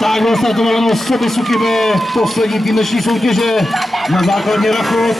Tak bylo startováno Soby Sukibe, poslední tým dnešní soutěže na základně Rachot.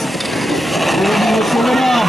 Uvidíme Sobina.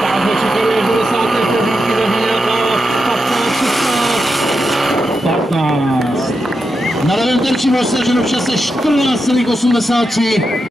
Tak jsme čekali až do desáté vteřinky, nějaká 15, 16, 15. Na levém terči bylo snaženo v čase 14,83.